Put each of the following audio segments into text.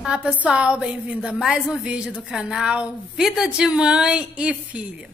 Olá pessoal, bem-vindo a mais um vídeo do canal Vida de Mãe e Filha.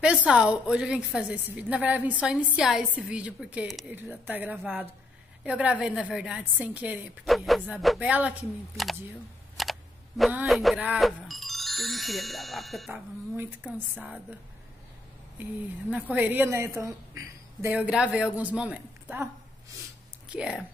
Pessoal, hoje eu vim aqui fazer esse vídeo. Na verdade, eu vim só iniciar esse vídeo porque ele já tá gravado. Eu gravei, na verdade, sem querer, porque a Isabela que me pediu. Mãe, grava. Eu não queria gravar porque eu tava muito cansada. E na correria, né? Então, daí eu gravei alguns momentos, tá? Que é.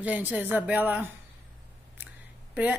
Gente, a Isabela,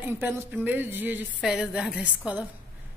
em plenos primeiros dias de férias dela da escola,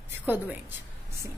ficou doente. Sim.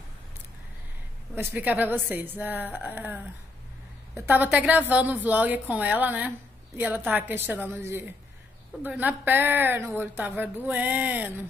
Vou explicar pra vocês. A, a, eu tava até gravando um vlog com ela, né? E ela tava questionando de dor na perna, o olho tava doendo.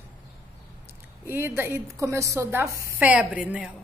E daí começou a dar febre nela.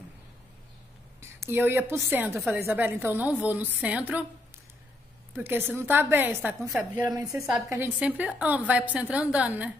E eu ia pro centro. Eu falei, Isabela, então não vou no centro, porque você não tá bem, você tá com febre. Geralmente você sabe que a gente sempre ama, vai pro centro andando, né?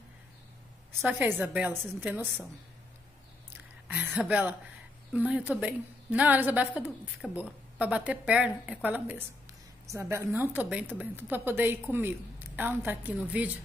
Só que a Isabela, vocês não têm noção. A Isabela, mãe, eu tô bem. Na hora a Isabela fica, fica boa. Pra bater perna é com ela mesma. Isabela, não tô bem, tô bem. Tô pra poder ir comigo. Ela não tá aqui no vídeo,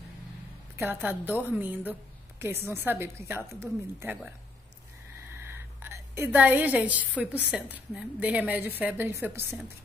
porque ela tá dormindo. Porque vocês vão saber porque ela tá dormindo até agora. E daí, gente, fui pro centro, né? Dei remédio de febre, a gente foi pro centro.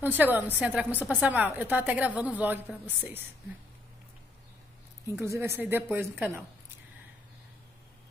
Quando chegou no centro, ela começou a passar mal. Eu tava até gravando um vlog pra vocês, né? Inclusive vai sair depois no canal.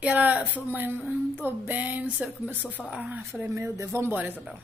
E ela falou, mãe, não tô bem, não sei. Começou a falar, ah, falei, meu Deus, vamos embora, Isabel.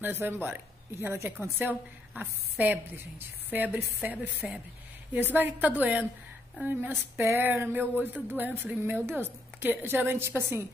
Nós vamos embora. E ela, o que aconteceu? A febre, gente. Febre, febre, febre. E eu disse, vai, o que tá doendo? Ai, minhas pernas, meu olho tá doendo. Eu falei, meu Deus. Porque geralmente, tipo assim,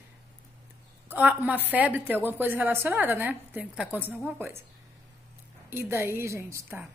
uma febre tem alguma coisa relacionada, né? Tem que tá acontecendo alguma coisa. E daí, gente, tá.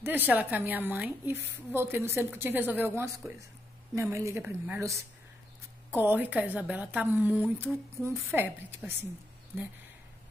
Deixei ela com a minha mãe e voltei no centro que tinha que resolver algumas coisas. Minha mãe liga pra mim, Marlos, corre que a Isabela tá muito com febre, tipo assim, né?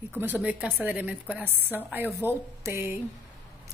E começou meio que aceleramento do coração. Aí eu voltei,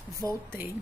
voltei.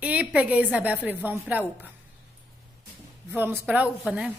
E peguei a Isabela e falei, vamos pra UPA. Vamos pra UPA, né?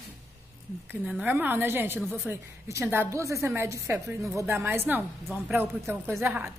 Que não é normal, né, gente? Eu não vou, falei, eu tinha dado duas vezes remédio de febre. Falei, não vou dar mais, não. Vamos pra UPA, tem uma coisa errada.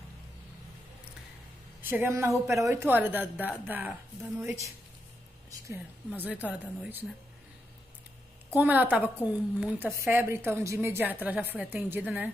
Chegamos na UPA, era 8 horas da, da, da, da noite. Acho que é umas 8 horas da noite, né? Como ela tava com muita febre, então de imediato ela já foi atendida, né?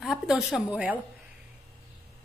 Rapidão chamou ela.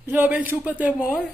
Geralmente UPA demora.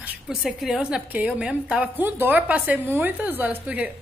Acho que por ser criança, né? Porque eu mesmo tava com dor, passei muitas horas, porque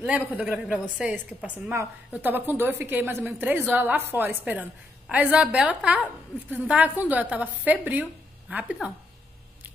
Lembra quando eu gravei pra vocês que eu passando mal? Eu tava com dor, fiquei mais ou menos três horas lá fora esperando. A Isabela tá, tipo, não tava com dor, ela tava febril, rapidão.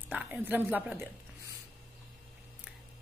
Tá, entramos lá pra dentro.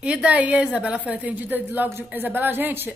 E daí a Isabela foi atendida logo de. Isabela, gente,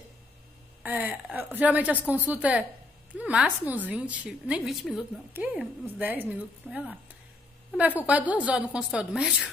é, geralmente as consultas é no máximo uns 20, nem 20 minutos, não, que uns 10 minutos, olha lá. A Isabela ficou quase duas horas no consultório do médico.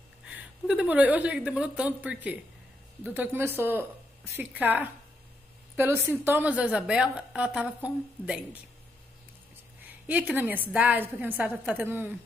Nunca demorou, eu achei que demorou tanto, por quê? O doutor começou ficar, pelos sintomas da Isabela, ela estava com dengue. E aqui na minha cidade, para quem não sabe, tá tendo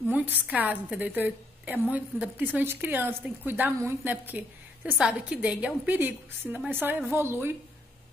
muitos casos, entendeu? Então, é muito, principalmente criança, tem que cuidar muito, né? Porque você sabe que dengue é um perigo, mas só evolui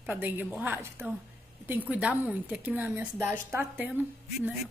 para dengue hemorrágica. Então, tem que cuidar muito. E aqui na minha cidade está tendo, né?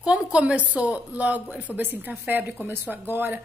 Como começou logo, ele falou assim, que a febre começou agora,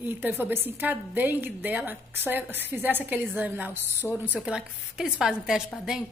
então ele falou assim, que a dengue dela, se fizesse aquele exame lá, o soro, não sei o que lá, que, eles fazem teste para dengue,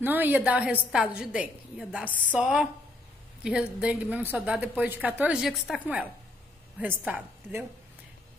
não ia dar o resultado de dengue. Ia dar só, que dengue mesmo só dá depois de 14 dias que você está com ela, o resultado, entendeu?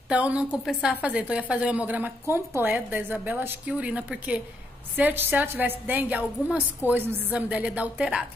Então não compensava fazer. Então ia fazer o hemograma completo da Isabela, acho que urina, porque se, se ela tivesse dengue, algumas coisas nos exames dela ia dar alterado.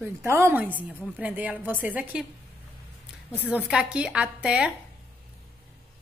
Então, mãezinha, vamos prender vocês aqui. Vocês vão ficar aqui até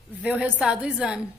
ver o resultado do exame.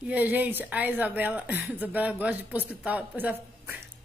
E a gente, a Isabela, a Isabela gosta de ir pro hospital, depois ela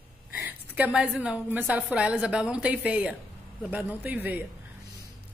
quer mais ir não. Começaram a furar ela, a Isabela não tem veia. A Isabela não tem veia.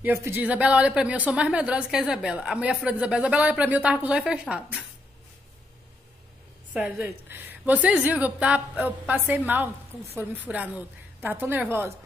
E eu pedi, Isabela, olha pra mim, eu sou mais medrosa que a Isabela. A mulher furando Isabela, Isabela, olha pra mim, eu tava com os olhos fechados. Sério, gente. Vocês viram que eu, tava, eu passei mal quando foram me furar no. Tava tão nervosa.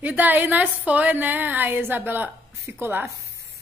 E daí nós foi, né? A Isabela ficou lá,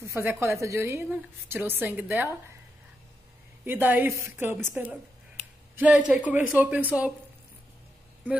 Fui fazer a coleta de urina, tirou o sangue dela. E daí ficamos esperando. Gente, aí começou o pessoal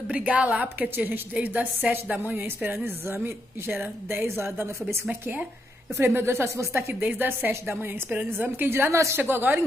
brigar lá, porque tinha gente desde as 7 da manhã esperando exame, e já era 10 horas da noite. Eu falei assim, como é que é? Eu falei, meu Deus, se você tá aqui desde as 7 da manhã esperando exame, quem dirá, nossa, chegou agora.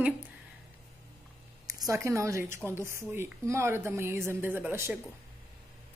Só que não, gente, quando fui uma hora da manhã, o exame da Isabela chegou.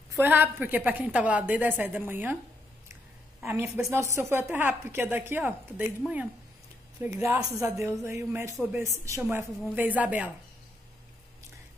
Foi rápido, porque pra quem tava lá desde as 7 da manhã, a minha falou assim, nossa, o senhor foi até rápido, porque é daqui, ó, desde de manhã. Falei, graças a Deus. Aí o médico falou, chamou ela falou, vamos ver Isabela.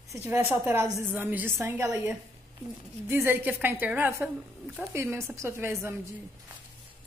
Se tivesse alterado os exames de sangue, ela ia dizer que ia ficar internada. Eu falei, nunca vi, mesmo se a pessoa tiver exame de.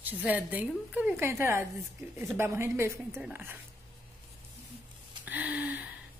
tiver dengue, eu nunca vi ficar internada. Isabela morrendo de medo ficar internada.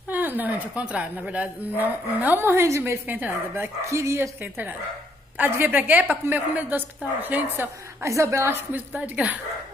Ah, não, gente, ao contrário. Na verdade, não, não morrendo de medo ficar internada. A Isabela queria ficar internada. Adivinha pra quê? Pra comer comida do hospital. Gente céu, a Isabela acha que o hospital é de graça.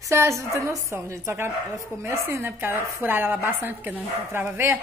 Você não tem noção, gente. Só que ela, ela, ficou meio assim, né? Porque ela, furaram ela bastante, porque não encontrava ver.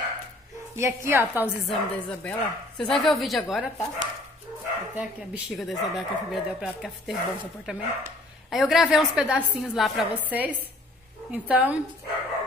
E aqui, ó, tá os exames da Isabela. Vocês vão ver o vídeo agora, tá? Até aqui a bexiga da Isabela que a família deu pra ela, porque ela teve bom comportamento. Aí eu gravei uns pedacinhos lá pra vocês. Então,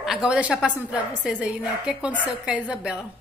agora vou deixar passando pra vocês aí, né? O que aconteceu com a Isabela.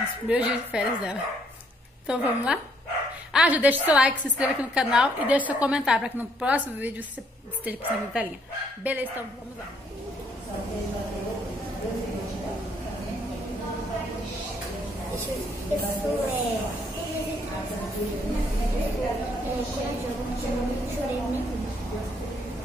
Nos primeiros dias de férias dela. Então, vamos lá? Ah, já deixa seu like, se inscreva aqui no canal e deixa seu comentário para que no próximo vídeo você esteja passando a telinha. Beleza, então vamos lá. Isso é chorei muito.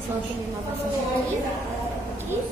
Só tem uma bastante e.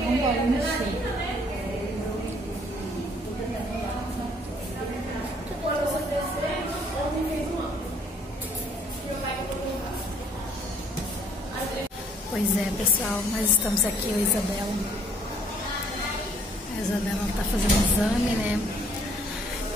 Não vai mexer. Pois é, pessoal, nós estamos aqui, a Isabela. Isabela está fazendo exame, né?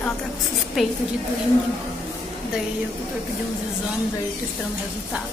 Ela está com suspeita de dengue. Daí o doutor pediu uns exames, daí tô esperando o resultado.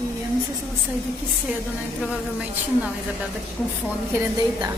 E eu não sei se vou sair daqui cedo, né? Provavelmente não. A Isabela tá aqui com fome, querendo deitar.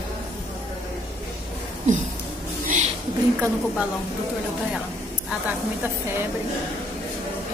Brincando com o balão que o doutor deu pra ela. Ela tá com muita febre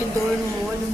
e dor no olho,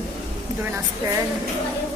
dor nas pernas.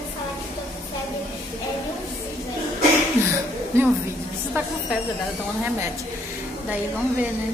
Meu vídeo. Você tá com febre, dela tomando remédio. Daí vamos ver, né?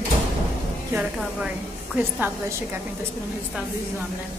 Que hora que ela vai. Que o resultado vai chegar, que a gente tá esperando o resultado do exame, né?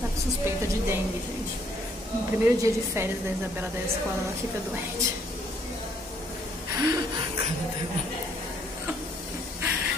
Tá com suspeita de dengue, gente. No primeiro dia de férias da Isabela da escola, ela fica doente.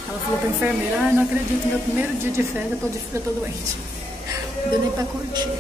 Ela falou pra enfermeira, ai, ah, não acredito, meu primeiro dia de férias eu ficar tô doente. Não deu nem pra curtir.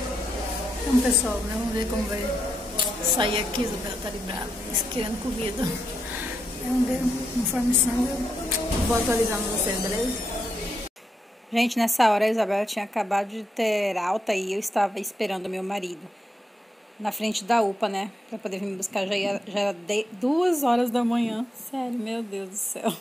Então, pessoal, né? Vamos ver como vai sair aqui, Isabela tá librada, querendo comida. Vamos ver, conforme sendo, eu vou atualizando vocês, beleza? Gente, nessa hora a Isabela tinha acabado de ter alta e eu estava esperando meu marido. Na frente da UPA, né? Pra poder vir me buscar. Já, ia, já era de, duas horas da manhã. Sério, meu Deus do céu.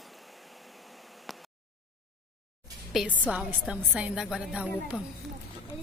Pessoal, estamos saindo agora da UPA.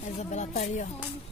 A Isabela tá ali, ó.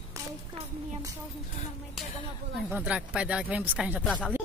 Vou encontrar com o pai dela que vem buscar a gente atrasado.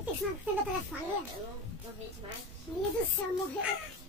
Meu céu, morreu.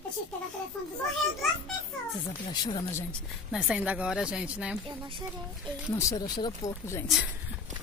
Eu tive que pegar o telefone dos Morreu duas pessoas. Vocês vão chorando, gente. Nós saindo agora, gente, né? Eu não chorei. Não chorou, chorou pouco, gente.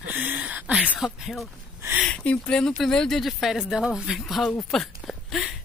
A Isabela, em pleno primeiro dia de férias dela, ela vem pra UPA.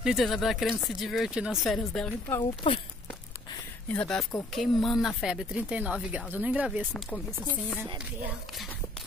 Gente, a Isabela querendo se divertir nas férias dela, vem pra UPA. A Isabela ficou queimando na febre, 39 graus. Eu nem gravei assim no começo, assim, né? Febre alta.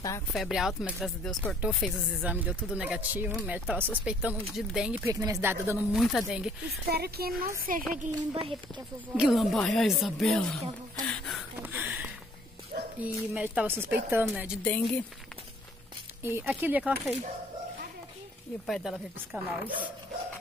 Tá com febre alta, mas graças a Deus cortou, fez os exames, deu tudo negativo. O médico tava suspeitando de dengue, porque aqui na minha cidade tá dando muita dengue. Espero que não seja Guillain-Barré, porque a vovó... Guillain-Barré, a Isabela. E o médico tava suspeitando, né, de dengue. E aqui ali, coloca aí. E o pai dela veio buscar nós.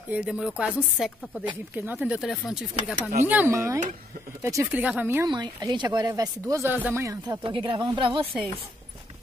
E ele demorou quase um século para poder vir, porque ele não atendeu o telefone, tive que ligar para minha mãe. Eu tive que ligar para minha mãe. A gente agora vai ser duas horas da manhã, tá? Eu tô aqui gravando para vocês.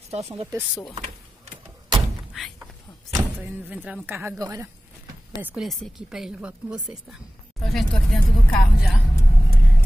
Situação da pessoa. Ai, tô indo, vou entrar no carro agora. Vai escurecer aqui, para eu volto com vocês, tá? Então, gente, tô aqui dentro do carro já.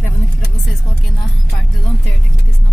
Gravando aqui pra vocês, coloquei na parte da lanterna aqui, porque senão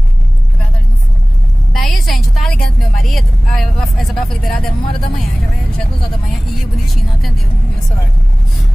vai ali no fundo. Daí, gente, eu tava ligando pro meu marido, a Isabela foi liberada, era uma hora da manhã, já, já é duas horas da manhã, e o bonitinho não atendeu meu celular.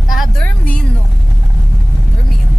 Tava dormindo. Dormindo.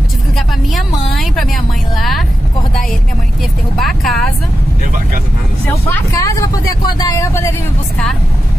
Eu tive que ligar pra minha mãe, pra minha mãe lá, acordar ele. Minha mãe teve que derrubar a casa. Derrubar a casa nada. Derrubar a casa pra poder acordar ele, pra poder vir me buscar.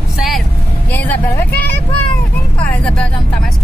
Sério. E a Isabela, vai querer ir embora, quer ir embora. A Isabela já não tá mais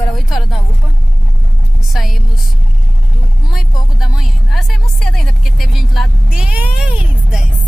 às 8 horas da UPA. Saímos do 1 e pouco da manhã. Nós saímos cedo ainda, porque teve gente lá desde as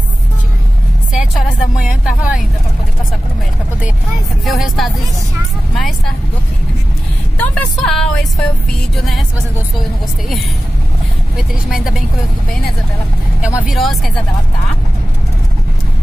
tipo, 7 horas da manhã e tava lá ainda, pra poder passar pro médico, pra poder Mas ver o resultado tá. Mais tarde do que. Então, pessoal, esse foi o vídeo, né? Se vocês gostou, eu não gostei. Foi triste, mas ainda bem que correu tudo bem, né, Isabela? É uma virose que a Isabela tá.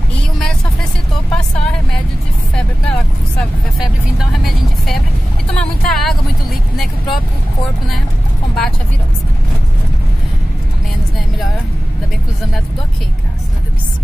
E o médico só aceitou passar remédio de febre pra ela. Sabe, a febre vindo dar um remedinho de febre tomar muita água, muito líquido, né? Que o próprio corpo, né, combate a virose. Menos, né? Melhor. Ainda bem que os exames tudo ok, graças a Deus.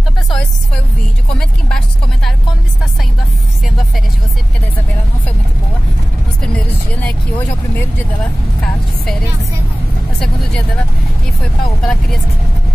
Então, pessoal, esse foi o vídeo. Comenta aqui embaixo nos comentários como está saindo a, sendo a férias de você, porque a da Isabela não foi muito boa nos primeiros dias, né? Que hoje é o primeiro dia dela, no caso, de férias. Né? segundo. É o segundo dia dela e foi pra UPA. Ela queria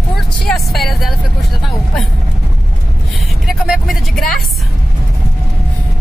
curtir as férias dela e foi curtida na UPA. queria comer comida de graça.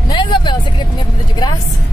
Né, Isabela? Você queria comer comida de graça?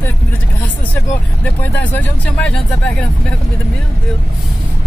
Teve. Não comida de graça. Chegou depois das oito, eu não tinha mais janta. Isabela querendo comer comida. Meu Deus.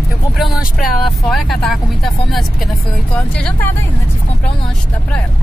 Eu comprei um lanche pra ela fora, que ela tava com muita fome, né? porque ainda foi 8 horas, não tinha jantado ainda, né? Tive que comprar um lanche, dá pra ela.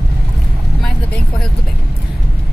Mas ainda bem que correu tudo bem.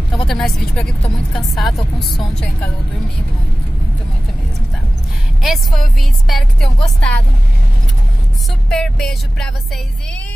Então vou terminar esse vídeo por aqui, que eu tô muito cansada, tô com sono, cheguei em casa, eu dormir muito, muito, muito mesmo, tá? Esse foi o vídeo, espero que tenham gostado. Super beijo pra vocês e